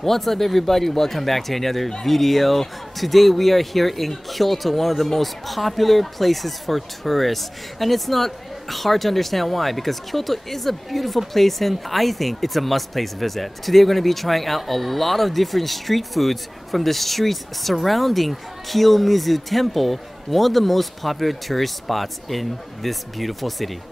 What's up everybody? Welcome back to another video. Today we are here in Kyoto, one of the most popular places for tourists. And it's not hard to understand why because Kyoto is a beautiful place and I think it's a must place visit. Today we're going to be trying out a lot of different street foods from the streets surrounding Kiyomizu Temple, one of the most popular tourist spots in this beautiful city.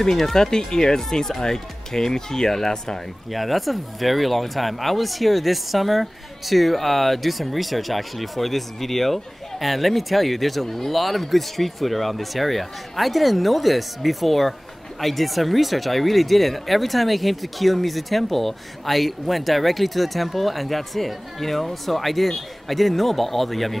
It's been 30 years since I came here last time. Yeah, that's a very long time. I was here this summer to uh, do some research actually for this video. And let me tell you, there's a lot of good street food around this area. I didn't know this before I did some research. I really didn't. Every time I came to Kiyomizu Temple, I went directly to the temple and that's it. You know, so I didn't I didn't know about all the yummy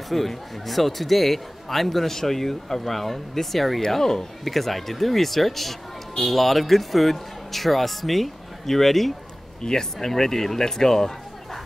food. mm-hmm. So today I'm gonna show you around this area Oh. because I did the research. A lot of good food. Trust me. You ready? Yes, I'm ready. Let's go.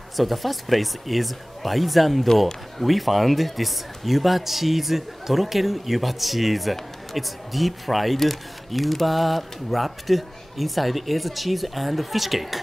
So the first place is Baizando. We found this yuba cheese, torokeru yuba cheese. It's deep fried yuba wrapped. Inside is cheese and fish cake.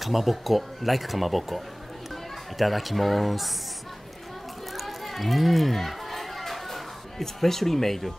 Kamaboko, like kamaboko. Itadakimasu. Mmm. It's freshly made.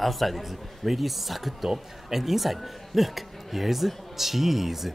Outside is really sakutto, and inside, look, here's cheese.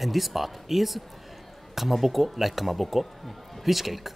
And this part is kamaboko, like kamaboko, fish cake.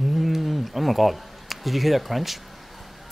Mm. Oh my god. Did you hear that crunch?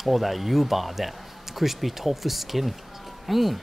Oh, that yuba, that crispy tofu skin. Mmm.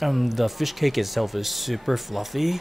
And the fish cake itself is super fluffy.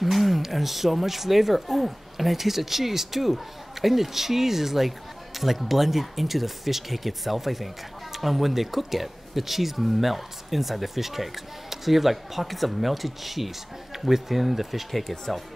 Mmm, and so much flavor. Oh, and I taste the cheese too. I think the cheese is like like blended into the fish cake itself, I think. And when they cook it, the cheese melts inside the fish cakes. So you have like pockets of melted cheese within the fish cake itself.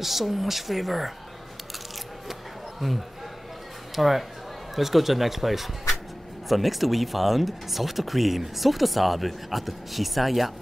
So much flavor. Mm. All right, let's go to the next place. So next we found soft cream, soft serve at Hisaya.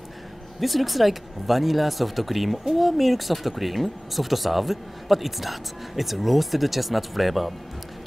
This looks like vanilla soft cream or milk soft cream, soft serve, but it's not. It's roasted chestnut flavor.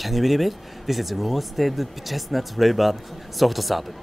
Can you believe it? This is roasted chestnut flavor soft serve.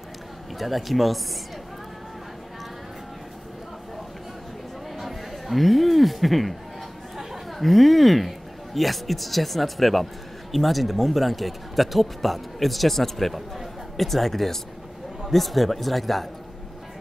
Itadakimasu. Mmm. Mmm. Yes, it's chestnut flavor. Imagine the Mont Blanc cake. The top part is chestnut flavor. It's like this. This flavor is like that.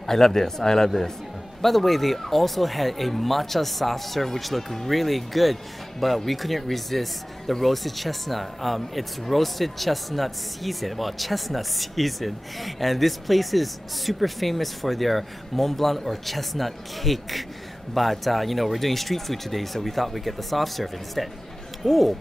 I love this. I love this. By the way, they also had a matcha soft serve which looked really good, but we couldn't resist the roasted chestnut. Um, it's roasted chestnut season, well, chestnut season, and this place is super famous for their Mont Blanc or chestnut cake. But uh, you know, we're doing street food today, so we thought we'd get the soft serve instead. Oh,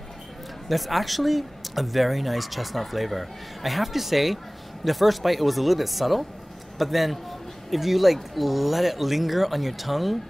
that's actually a very nice chestnut flavor. I have to say, the first bite it was a little bit subtle, but then if you like let it linger on your tongue,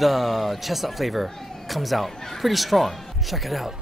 the chestnut flavor comes out pretty strong. Check it out.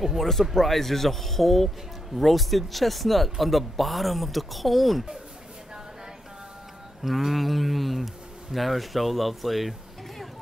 Oh, what a surprise! There's a whole roasted chestnut on the bottom of the cone. Mmm, that is so lovely.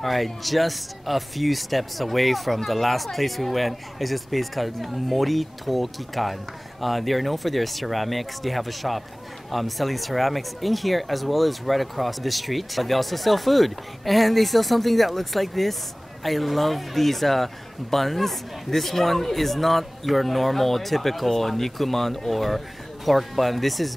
All right, just a few steps away from the last place we went is this place called Mori Tokikan. Uh, they are known for their ceramics. They have a shop um, selling ceramics in here as well as right across the street. But they also sell food, and they sell something that looks like this. I love these uh, buns. This one is not your normal, typical nikuman or pork bun. This is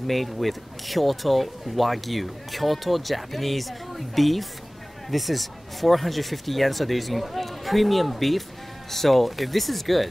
made with Kyoto Wagyu, Kyoto Japanese beef. This is 450 yen, so they're using premium beef. So if this is good,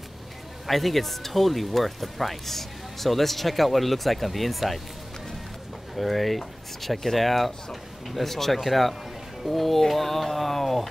I think it's totally worth the price. So let's check out what it looks like on the inside. All right, let's check it out. Let's check it out. Wow.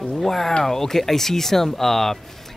Wow. Okay, I see some uh,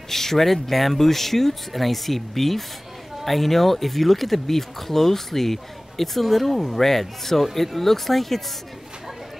shredded bamboo shoots and I see beef. And you know, if you look at the beef closely, it's a little red. So it looks like it's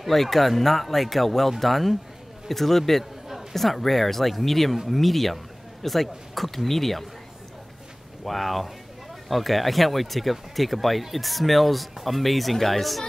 like uh, not like uh, well done. It's a little bit. It's not rare. It's like medium. Medium. It's like cooked medium. Wow. Okay, I can't wait to take a take a bite. It smells amazing, guys.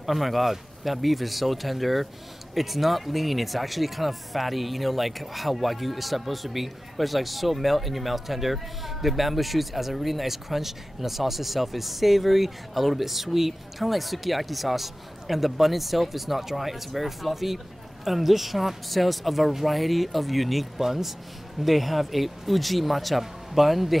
Oh my god. That beef is so tender. It's not lean, it's actually kind of fatty, you know, like how Wagyu is supposed to be, but it's like so melt in your mouth tender. The bamboo shoots has a really nice crunch, and the sauce itself is savory, a little bit sweet, kind of like sukiyaki sauce. And the bun itself is not dry, it's very fluffy. And this shop sells a variety of unique buns. They have a uji matcha bun, they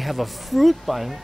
have a fruit bun,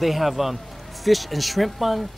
they have um, fish and shrimp bun.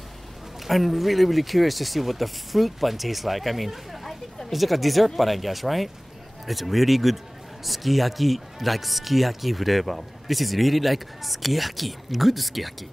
I'm really, really curious to see what the fruit bun tastes like. I mean, it's like a dessert bun, I guess, right? It's really good sukiyaki, like sukiyaki flavor. This is really like sukiyaki, good sukiyaki.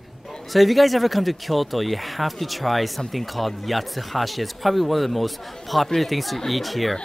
So if you guys ever come to Kyoto, you have to try something called yatsuhashi. It's probably one of the most popular things to eat here.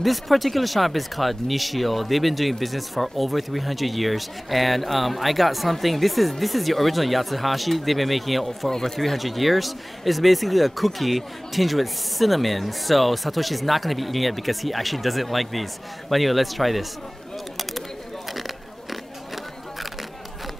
This particular shop is called Nishio. They've been doing business for over 300 years, and um, I got something. This is this is the original yatsuhashi. They've been making it for over 300 years. It's basically a cookie tinged with cinnamon. So Satoshi's not going to be eating it because he actually doesn't like these. But anyway, let's try this.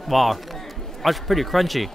Wow, that's pretty crunchy.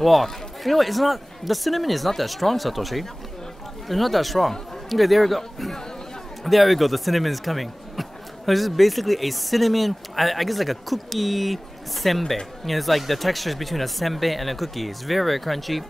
Wow, you know what? It's not the cinnamon is not that strong, Satoshi. It's not that strong. Okay, there we go. There we go. The cinnamon is coming. this is basically a cinnamon. I, I, guess like a cookie senbei. You know, it's like the texture is between a senbei and a cookie. It's very very crunchy.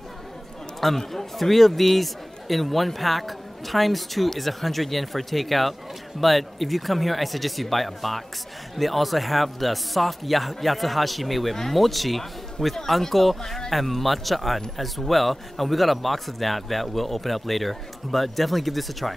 Um, three of these in one pack times two is 100 yen for takeout. But if you come here, I suggest you buy a box. They also have the soft yatsuhashi made with mochi with anko and matcha an as well. And we got a box of that that we'll open up later. But definitely give this a try.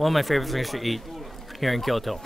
One of my favorite things to eat here in Kyoto.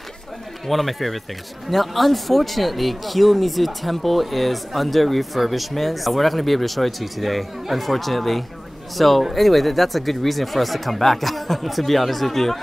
One of my favorite things. Now, unfortunately, Kiyomizu Temple is under refurbishment. We're not going to be able to show it to you today, unfortunately. So anyway, that's a good reason for us to come back, to be honest with you.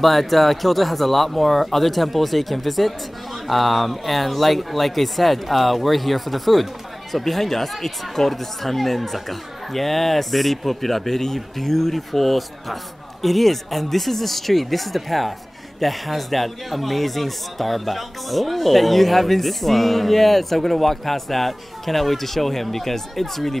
But uh, Kyoto has a lot more other temples that you can visit. Um, and like like I said, uh, we're here for the food. So behind us, it's called Sannen Zaka. Yes. Very popular, very beautiful path. It is, and this is the street. This is the path that has that amazing Starbucks oh, that you oh, haven't seen one. yet. So I'm gonna walk past that. Cannot wait to show him because it's really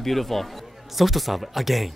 beautiful. Soft serve again.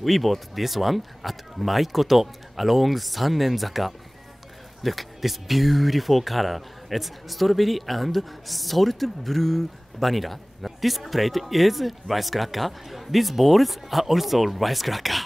We bought this one at Maikoto along Zaka. Look, this beautiful color. It's strawberry and salt blue vanilla. This plate is rice cracker. These balls are also rice cracker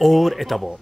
all edible.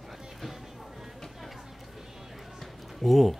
Oh,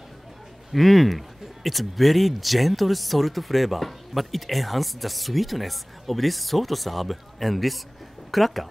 mmm, it's very gentle salt flavor, but it enhances the sweetness of this soft serve and this cracker.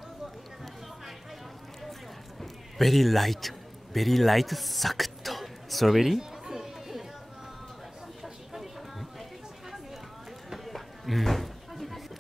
Very light, very light sakuto. Strawberry?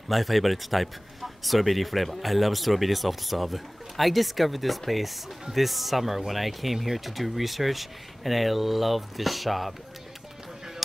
My favorite type, strawberry flavor. I love strawberry soft serve. I discovered this place this summer when I came here to do research, and I love this shop.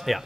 Yeah,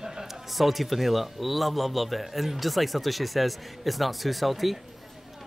salty vanilla, love, love, love it. And just like Satoshi says, it's not too salty.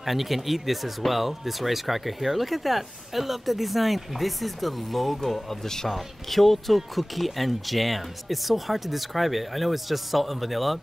And you can eat this as well, this rice cracker here. Look at that, I love the design. This is the logo of the shop, Kyoto Cookie and Jams. It's so hard to describe it. I know it's just salt and vanilla,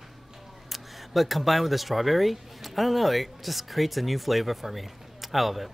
but combined with the strawberry, I don't know, it just creates a new flavor for me. I love it.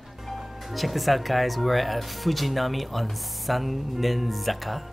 Check this out guys, we're at Fujinami on Sannenzaka.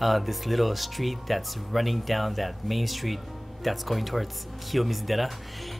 Uh, this little street that's running down that main street that's going towards Kiyomizudera.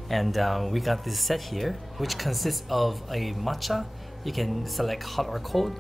And uh, we got this set here, which consists of a matcha, you can select hot or cold,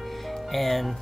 and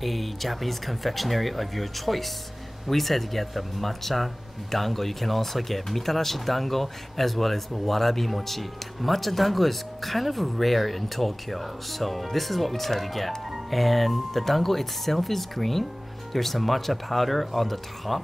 a Japanese confectionery of your choice. We said to get the matcha dango. You can also get mitarashi dango as well as warabi mochi. Matcha dango is kind of rare in Tokyo, so this is what we decided to get. And the dango itself is green. There's some matcha powder on the top.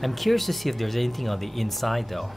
I'm curious to see if there's anything on the inside though.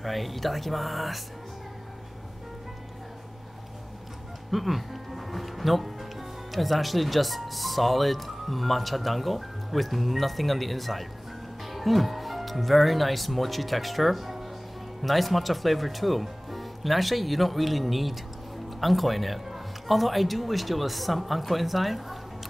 Alright, itadakimasu. Mm-mm. Nope. It's actually just solid matcha dango with nothing on the inside. Hmm, very nice mochi texture. Nice matcha flavor too. And actually, you don't really need anko in it. Although I do wish there was some anko inside,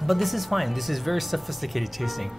but this is fine. This is very sophisticated tasting,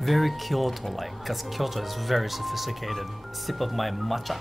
very Kyoto-like, because Kyoto is very sophisticated. Sip of my matcha.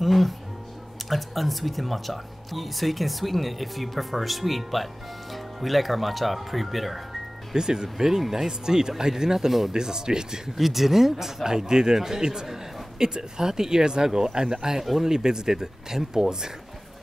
Mmm, it's unsweetened matcha. So you can sweeten it if you prefer sweet, but we like our matcha pretty bitter. This is a very nice street. I did not know this street. You didn't? I didn't. It's it's 30 years ago and I only visited temples.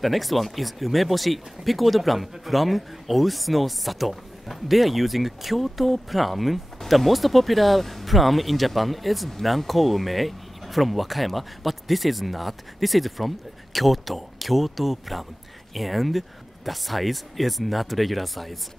The next one is umeboshi pickled plum from Ousuno Sato. They are using Kyoto plum. The most popular plum in Japan is Nanko ume from Wakayama, but this is not. This is from Kyoto, Kyoto plum. And the size is not regular size.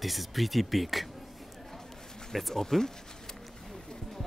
This is pretty big. Let's open.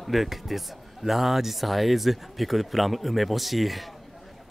Look, this large size pickled plum umeboshi.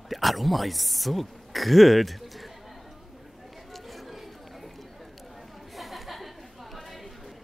The aroma is so good.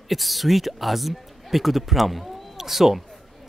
It's sweet as pickled plum. So,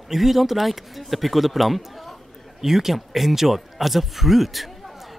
if you don't like the pickled plum, you can enjoy as a fruit.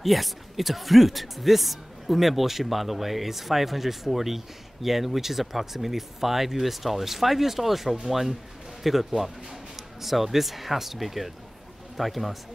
Yes, it's a fruit. This umeboshi, by the way, is 540 yen, which is approximately 5 US dollars. 5 US dollars for one pickled plum. So this has to be good. Itadakimasu.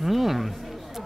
Mmm.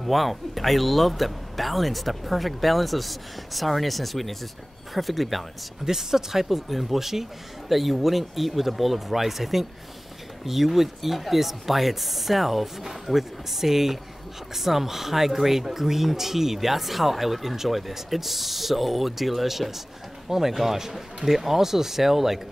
Wow. I love the balance, the perfect balance of sourness and sweetness. It's perfectly balanced. This is the type of umeboshi that you wouldn't eat with a bowl of rice. I think you would eat this by itself with, say, some high grade green tea. That's how I would enjoy this. It's so delicious. Oh my gosh. They also sell like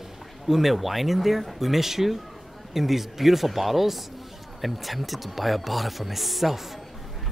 ume wine in there, umeshu, in these beautiful bottles. I'm tempted to buy a bottle for myself.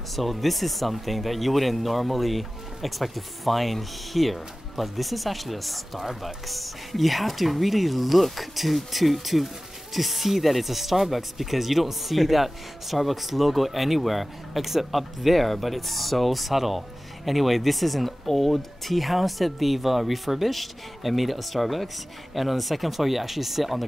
So this is something that you wouldn't normally expect to find here. But this is actually a Starbucks. You have to really look to to to to see that it's a Starbucks because you don't see that Starbucks logo anywhere except up there, but it's so subtle. Anyway, this is an old tea house that they've uh, refurbished and made it a Starbucks. And on the second floor, you actually sit on the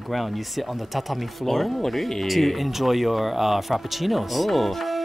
ground. You sit on the tatami floor Oh, really? to enjoy your uh, frappuccinos. Oh.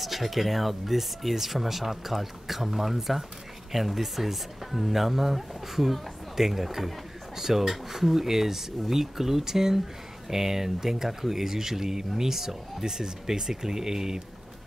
Guys, check it out. This is from a shop called Kamanza and this is Nama Fu Dengaku. So Fu is wheat gluten and Dengaku is usually miso. This is basically a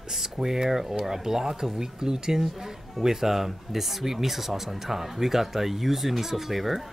square or a block of wheat gluten with um, this sweet miso sauce on top. We got the yuzu miso flavor.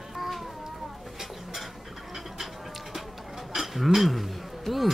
Mmm, mmm,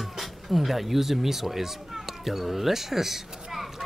mm, that yuzu miso is delicious.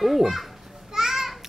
Oh,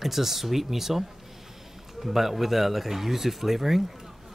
it's a sweet miso, but with a like a yuzu flavoring.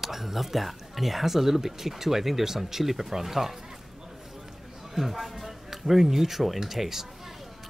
I love that, and it has a little bit kick too. I think there's some chili pepper on top. Mm, very neutral in taste.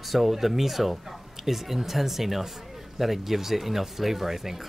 So the miso is intense enough that it gives it enough flavor. I think.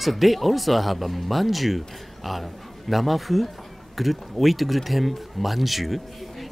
So they also have a manju, uh, namafu, wheat gluten manju,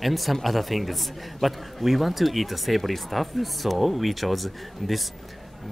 and some other things. But we want to eat savory stuff, so we chose this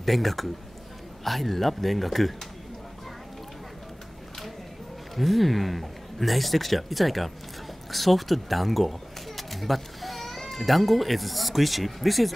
dengaku. I love dengaku. Mmm, nice texture. It's like a soft dango, but dango is squishy. This is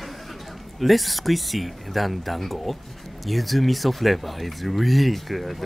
less squishy than dango. Yuzu miso flavor is really good.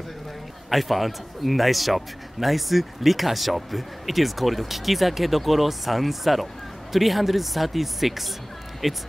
I found nice shop, nice liquor shop. It is called Kikizake Dokoro Sansaro, 336. It's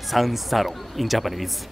Sansaro in Japanese.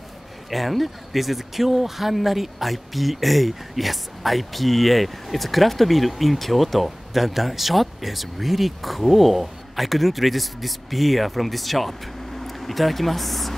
And this is Kyo Hannari IPA. Yes, IPA. It's a craft beer in Kyoto. The, the shop is really cool. I couldn't resist this beer from this shop. いただきます。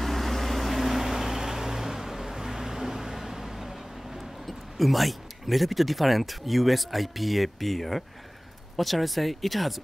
うまい little bit different US IPA beer. What shall I say? It has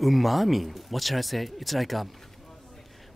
umami. What shall I say? It's like a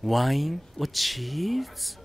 wine or cheese,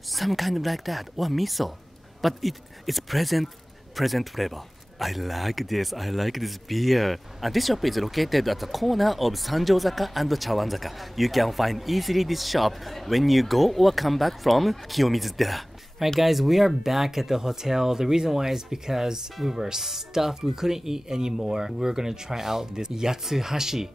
some kind of like that, or miso. But it it's present present flavor. I like this. I like this beer. And this shop is located at the corner of Sanjozaka and Chawanzaka. You can find easily this shop when you go or come back from Kiyomizu-dera. Alright guys, we are back at the hotel. The reason why is because we were stuffed. We couldn't eat anymore. We were gonna try out this Yatsuhashi.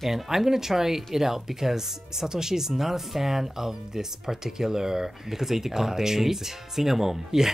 And I'm gonna try it out because Satoshi is not a fan of this particular Because it uh, contains cinnamon. Yeah,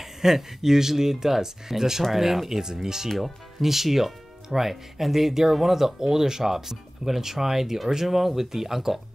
usually it does. And The shop name is Nishio. Nishio. Right. And they, they're one of the older shops. I'm gonna try the original one with the anko.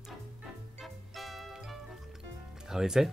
How is it?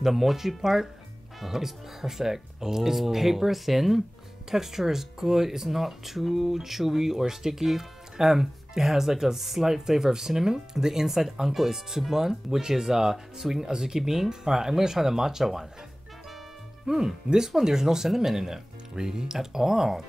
The mochi part Uh-huh. is perfect. Oh. It's paper thin. Texture is good. It's not too chewy or sticky. Um, it has like a slight flavor of cinnamon. The inside anko is tsubuan, which is uh, sweetened azuki bean. All right, I'm gonna try the matcha one. Hmm, this one there's no cinnamon in it Really? at all.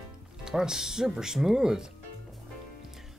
Oh, it's super smooth.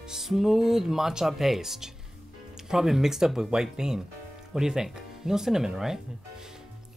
Smooth matcha paste. Probably mixed up with white bean. What do you think? No cinnamon, right?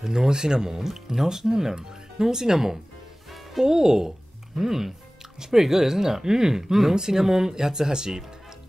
No cinnamon? No cinnamon. No cinnamon. Oh. Hmm. It's pretty good, isn't it? Mm. No cinnamon yatsuhashi.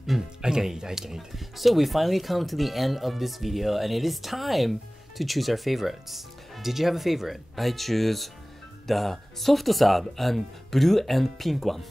Mm. I can eat. I can eat. So we finally come to the end of this video and it is time to choose our favorites. Did you have a favorite? I choose the soft serve and blue and pink one.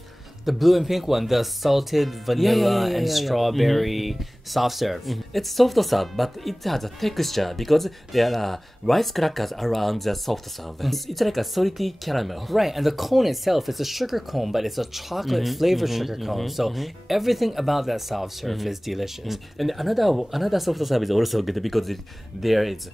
The blue and pink one, the salted vanilla yeah, yeah, and yeah, yeah. strawberry mm-hmm. soft serve. Mm-hmm. It's soft serve, but it has a texture because there are rice crackers around the soft serve. Mm-hmm. It's, it's like a salty caramel. Right, and the cone itself is a sugar cone, but it's a chocolate flavored sugar cone. so everything about that soft serve is delicious. And another another soft serve is also good because it, there is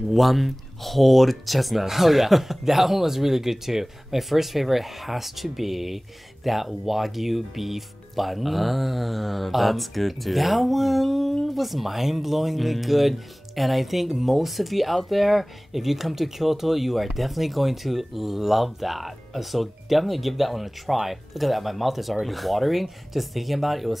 one whole chestnut. Oh yeah, that one was really good too. My first favorite has to be that wagyu beef bun. Ah, that's good too. Um, That one was mind blowingly good. And I think most of you out there, if you come to Kyoto, you are definitely going to love that. Uh, So definitely give that one a try. Look at that, my mouth is already watering just thinking about it. It was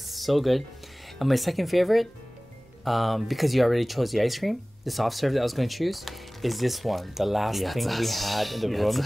so good. And my second favorite, um, because you already chose the ice cream, the soft serve that I was going to choose, is this one, the last thing we had in the room.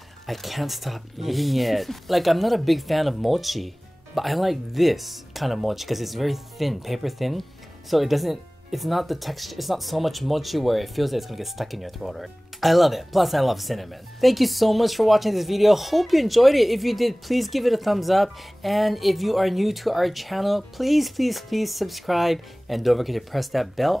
I can't stop eating it. like I'm not a big fan of mochi, but I like this kind of mochi because it's very thin, paper thin. So it doesn't it's not the texture it's not so much mochi where it feels that it's gonna get stuck in your throat or I love it. Plus I love cinnamon. Thank you so much for watching this video. Hope you enjoyed it. If you did, please give it a thumbs up. And if you are new to our channel, please, please, please subscribe. And don't forget to press that bell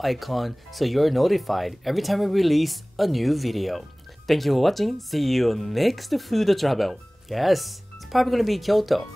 icon so you're notified every time we release a new video. Thank you for watching. See you next food travel. Yes, it's probably gonna be Kyoto.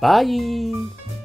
Bye.